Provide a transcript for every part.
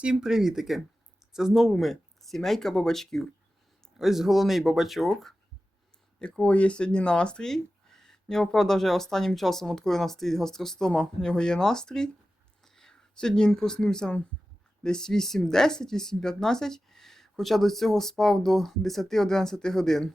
Всім привітики! Це знову ми, сімейка бабачків. Ось головний бабачок, якого є сьогодні настрій. В нього, правда, вже останнім часом, от коли у нас стоїть гастростома, в нього є настрій. Сьогодні він проснувся десь 8.10, 8.15, хоча до цього спав до 10-11 годин.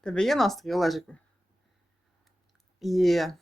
Тебе є настрій, Олежику? Є.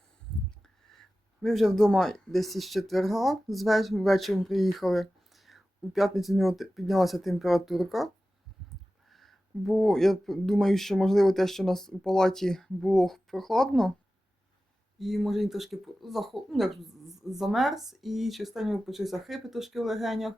Ми вже вдома десь із четверга, з вечором приїхали. У п'ятницю в нього піднялася температурка. Бо я думаю, що можливо те, що у нас у палаті було прохладно. І може він трошки по- захо- ну, як замерз, і через почався хрипи трошки в легенях,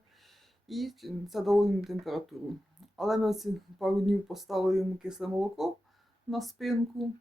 і це дало йому температуру. Але ми оці пару днів поставили йому кисле молоко на спинку,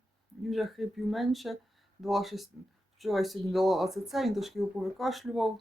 і вже хрипів менше. Дала щось Вчора сьогодні дала АЦЦ, він трошки його повикашлював.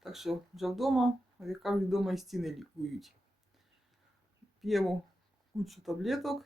Так що вже вдома, як кажуть, вдома і стіни лікують. П'ємо кучу таблеток.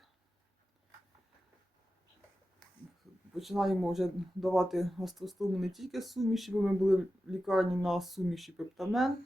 Починаємо вже давати гастростому не тільки суміші, бо ми були в лікарні на суміші пептамен.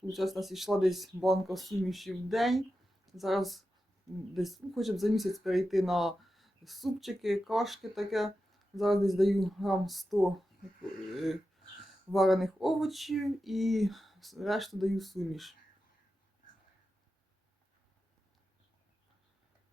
Получається, у нас йшла десь банка суміші в день. Зараз десь ну, хочемо за місяць перейти на супчики, кашки таке. Зараз десь даю грам 100 е, варених овочів і решту даю суміш.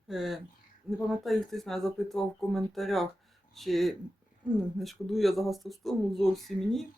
Е, Не пам'ятаю, хтось мене запитував в коментарях, чи ну, не шкодую я за гастростому, зовсім ні.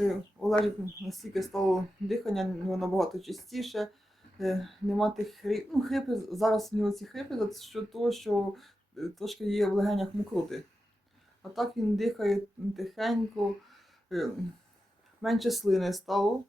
Е, Олежик настільки стало дихання в набагато частіше. Е, Нема тих хрип. Ну, хрипи, зараз в нього ці хрипи за що того, що трошки є в легенях мокроти. А так він дихає тихенько, менше слини стало.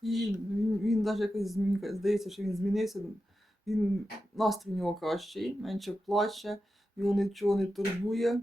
І він, він навіть якось змін- здається, що він змінився. Він настрій у нього кращий, менше плаче, його нічого не турбує.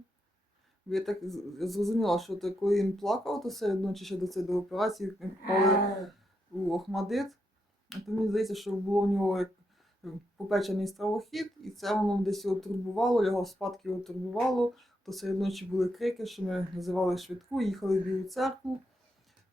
Бо Я так зрозуміла, що то коли він плакав, то серед ночі ще до цієї до операції впали у Охмадит. То мені здається, що було в нього попечений стравохід, і це воно десь його турбувало, його спадки його турбувало. То серед ночі були крики, що ми називали швидку, їхали в Білу церкву.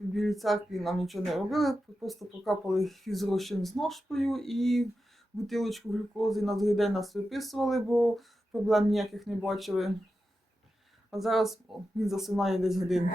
В Білій церкві нам нічого не робили, просто покапали фізрозчин з ножкою і бутилочку глюкози на другий день нас виписували, бо проблем ніяких не бачили. А зараз він засинає десь годин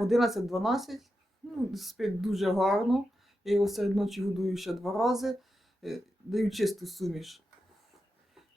11-12. Ну, спить дуже гарно. Я його серед ночі годую ще два рази, е, даю чисту суміш.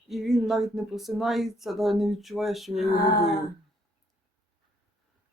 І він навіть не просинається, навіть не відчуває, що я його годую.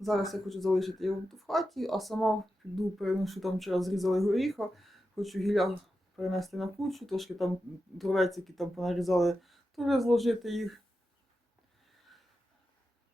Зараз я хочу залишити його в хаті, а сама піду переношу там вчора зрізали горіха, хочу гілля перенести на кучу, трошки там дровець, які там понарізали, теж зложити їх.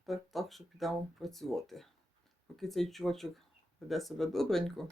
Так, так що підемо працювати. Поки цей чувачок веде себе добренько,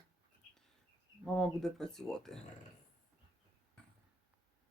мама буде працювати.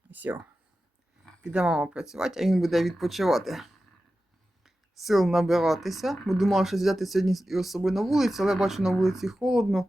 Все. Піде мама працювати, а він буде відпочивати. Сил набиратися. Бо думала, що взяти сьогодні його з на вулицю, але бачу на вулиці холодно.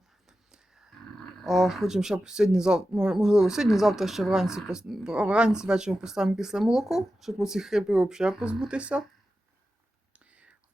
А хочемо, щоб сьогодні, можливо, сьогодні, завтра ще вранці, вранці вечором поставимо кисле молоко, щоб оці хрипи взагалі позбутися.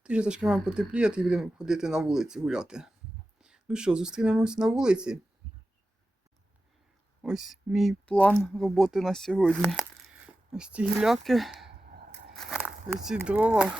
Ти трошки маємо потепліти і будемо ходити на вулиці гуляти. Ну що, зустрінемось на вулиці. Ось мій план роботи на сьогодні. Ось ці гіляки, ось ці дрова.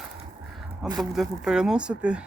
Треба буде попереносити,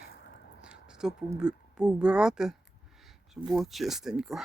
тут повби- повбирати, щоб було чистенько.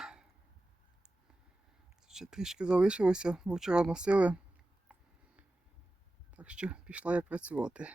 Ще трішки залишилося, бо вчора носили. Так що пішла я працювати.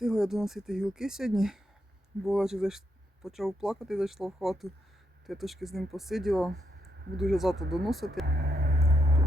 Встигла я доносити гілки сьогодні. Бо зайш... почав плакати, зайшла в хату. То я трошки з ним посиділа. Буду вже завтра доносити.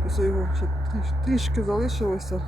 Ось його ще тріш- трішки залишилося.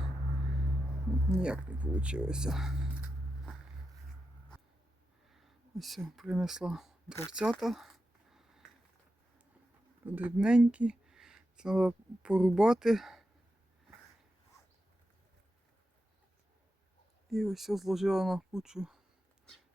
Ніяк не вийшло. Ось принесла дровцята. Дрібненькі. Треба порубати. І ось зложила на кучу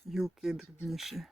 гілки дрібніші.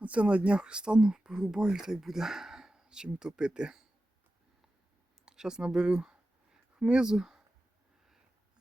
Оце на днях встану, порубаю, та й буде чим топити. Зараз наберу хмизу,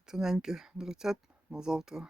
тоненький дроцет на завтра.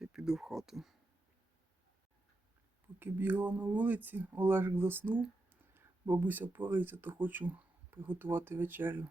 Й піду в хату. Поки бігала на вулиці, Олежик заснув. Бабуся порається, то хочу приготувати вечерю.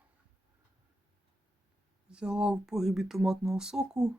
Взяла в погрібі томатного соку,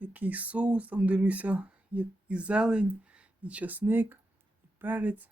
якийсь соус, там дивлюся, є і зелень, і чесник, і перець.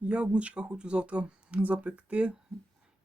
Яблучка хочу завтра запекти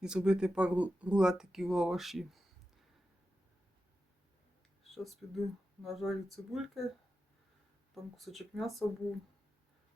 і зробити пару рулетиків лавашів. Зараз піду нажарю цибульки, там кусочок м'яса був,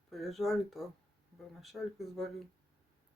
пережарю та вермишельку зварю.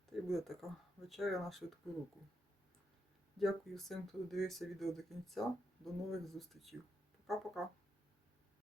Та й буде така вечеря на швидку руку. Дякую всім, хто дивився відео до кінця. До нових зустрічей. Пока-пока.